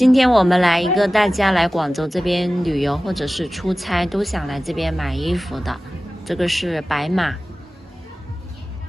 今天我们来一个大家来广州这边旅游或者是出差都想来这边买衣服的，这个是白马。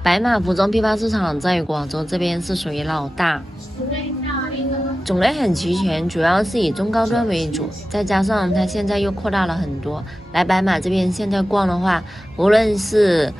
白马服装批发市场在广州这边是属于老大，种类很齐全，主要是以中高端为主，再加上它现在又扩大了很多。来白马这边现在逛的话，无论是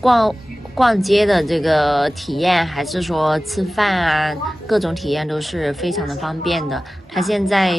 逛。逛街的这个体验，还是说吃饭啊，各种体验都是非常的方便的。他现在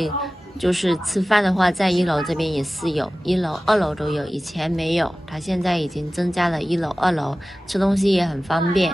就是吃饭的话，在一楼这边也是有，一楼、二楼都有，以前没有，他现在已经增加了一楼、二楼，吃东西也很方便。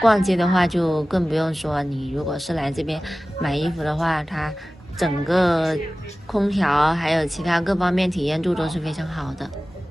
逛街的话就更不用说，你如果是来这边买衣服的话，它整个空调还有其他各方面体验度都是非常好的。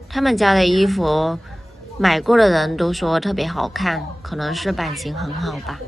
他们家的衣服。买过的人都说特别好看，可能是版型很好吧。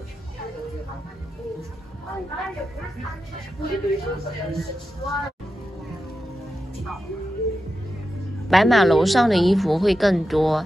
白马楼上的衣服会更多，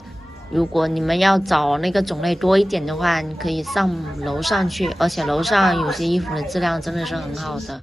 如果你们要找那个种类多一点的话，你可以上楼上去，而且楼上有些衣服的质量真的是很好的。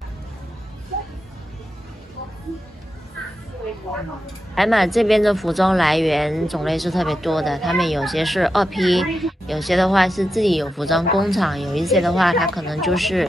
海马这边的服装来源种类是特别多的，他们有些是二批，有些的话是自己有服装工厂，有一些的话他可能就是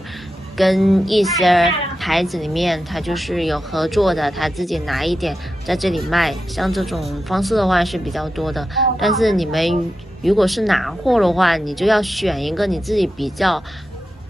跟一些牌子里面他就是有合作的，他自己拿一点在这里卖，像这种方式的话是比较多的。但是你们如果是拿货的话，你就要选一个你自己比较。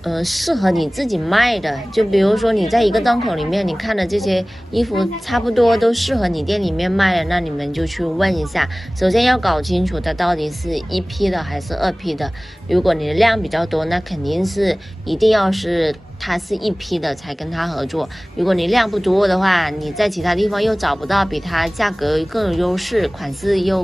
呃，适合你自己卖的，就比如说你在一个档口里面，你看的这些衣服差不多都适合你店里面卖的，那你们就去问一下。首先要搞清楚它到底是一批的还是二批的。如果你的量比较多，那肯定是一定要是它是一批的才跟他合作。如果你量不多的话，你在其他地方又找不到比它价格更有优势、款式又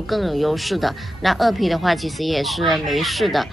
更有优势的，那二批的话其实也是没事的。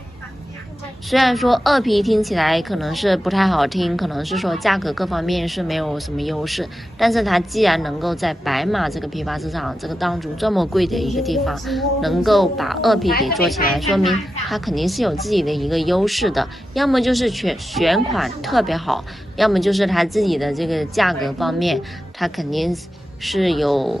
虽然说二批听起来可能是不太好听，可能是说价格各方面是没有什么优势，但是它既然能够在白马这个批发市场这个档主这么贵的一个地方，能够把二批给做起来，说明它肯定是有自己的一个优势的，要么就是选选款特别好，要么就是它自己的这个价格方面，它肯定是有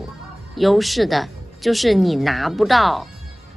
优势的，就是你拿不到，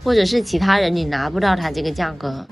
或者是其他人你拿不到它这个价格。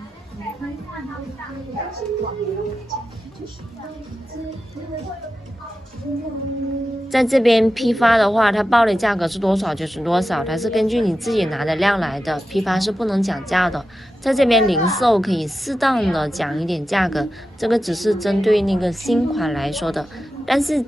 在这边批发的话，它报的价格是多少就是多少，它是根据你自己拿的量来的，批发是不能讲价的。在这边零售可以适当的讲一点价格，这个只是针对那个新款来说的，但是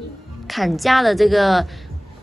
砍价的这个。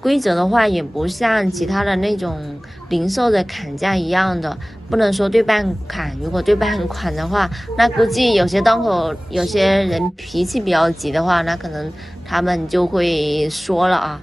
规则的话也不像其他的那种零售的砍价一样的，不能说对半砍。如果对半砍的话，那估计有些档口有些人脾气比较急的话，那可能他们就会说了啊。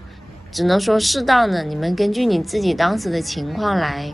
只能说适当的，你们根据你自己当时的情况来。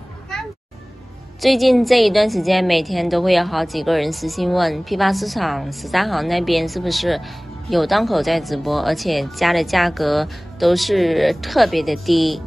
最近这一段时间，每天都会有好几个人私信问批发市场十三行那边是不是。有档口在直播，而且加的价格都是特别的低。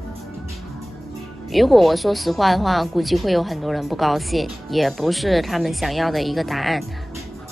如果我说实话的话，估计会有很多人不高兴，也不是他们想要的一个答案。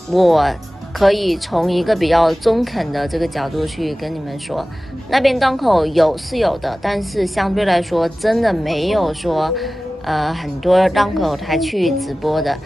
我可以从一个比较中肯的这个角度去跟你们说，那边档口有是有的，但是相对来说，真的没有说，呃，很多档口他去直播的。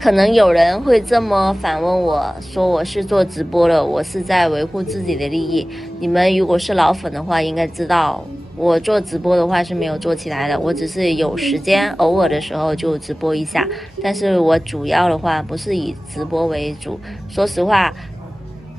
可能有人会这么反问我说：“我是做直播的，我是在维护自己的利益。你们如果是老粉的话，应该知道我做直播的话是没有做起来的。我只是有时间，偶尔的时候就直播一下。但是我主要的话不是以直播为主。说实话，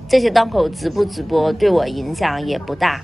这些档口直不直播对我影响也不大，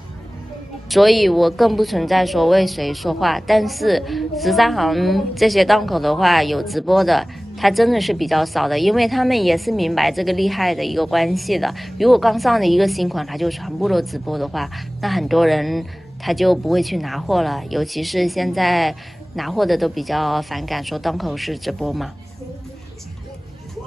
所以我更不存在说为谁说话。但是十三行这些档口的话，有直播的。”他真的是比较少的，因为他们也是明白这个厉害的一个关系的。如果刚上的一个新款，他就全部都直播的话，那很多人他就不会去拿货了。尤其是现在拿货的都比较反感，说档口是直播嘛。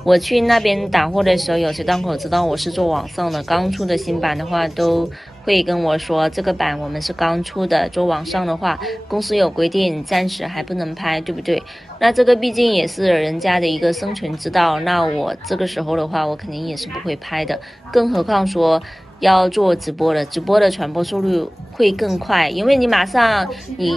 我去那边打货的时候，有些档口知道我是做网上的，刚出的新版的话都。会跟我说这个版我们是刚出的，做网上的话，公司有规定，暂时还不能拍，对不对？那这个毕竟也是人家的一个生存之道，那我这个时候的话，我肯定也是不会拍的。更何况说，要做直播的，直播的传播速率会更快，因为你马上你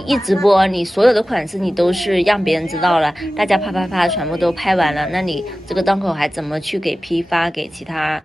一直播，你所有的款式你都是让别人知道了，大家啪啪啪全部都拍完了，那你这个档口还怎么去给批发给其他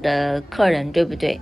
的客人，对不对？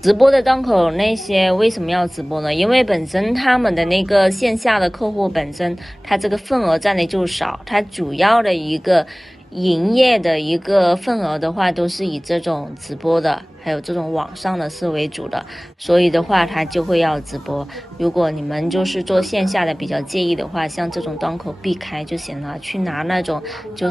直播的档口那些为什么要直播呢？因为本身他们的那个线下的客户本身，他这个份额占的就少，他主要的一个。营业的一个份额的话，都是以这种直播的，还有这种网上的是为主的，所以的话，他就会要直播。如果你们就是做线下的比较介意的话，像这种端口避开就行了，去拿那种就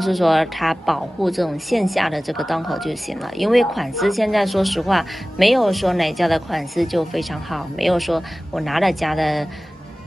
是说他保护这种线下的这个端口就行了。因为款式现在说实话，没有说哪家的款式就非常好，没有说我拿了家的。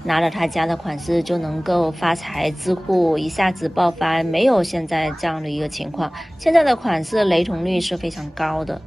拿了他家的款式就能够发财致富，一下子爆发，没有现在这样的一个情况。现在的款式雷同率是非常高的。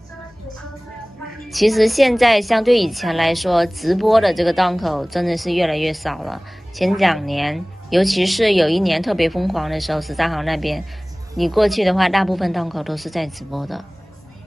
其实现在相对以前来说，直播的这个档口真的是越来越少了。前两年，尤其是有一年特别疯狂的时候，十三号那边，你过去的话，大部分档口都是在直播的。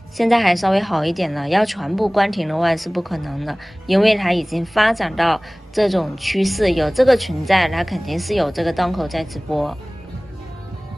现在还稍微好一点了，要全部关停的话是不可能的，因为它已经发展到这种趋势，有这个存在，它肯定是有这个档口在直播。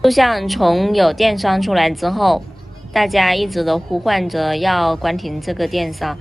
就像从有电商出来之后，大家一直都呼唤着要关停这个电商，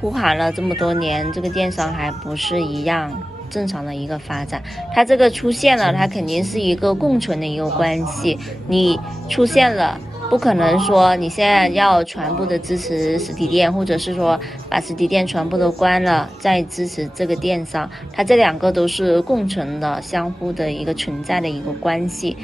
呼喊了这么多年，这个电商还不是一样正常的一个发展。它这个出现了，它肯定是一个共存的一个关系，你出现了。不可能说你现在要全部的支持实体店，或者是说把实体店全部都关了再支持这个电商，它这两个都是共存的、相互的一个存在的一个关系。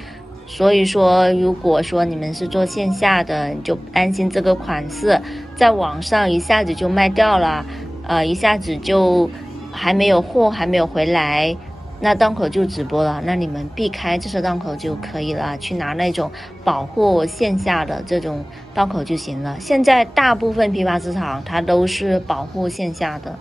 所以说，如果说你们是做线下的，你就担心这个款式在网上一下子就卖掉了，呃，一下子就还没有货，还没有回来。那档口就直播了，那你们避开这些档口就可以了，去拿那种保护线下的这种档口就行了。现在大部分批发市场它都是保护线下的。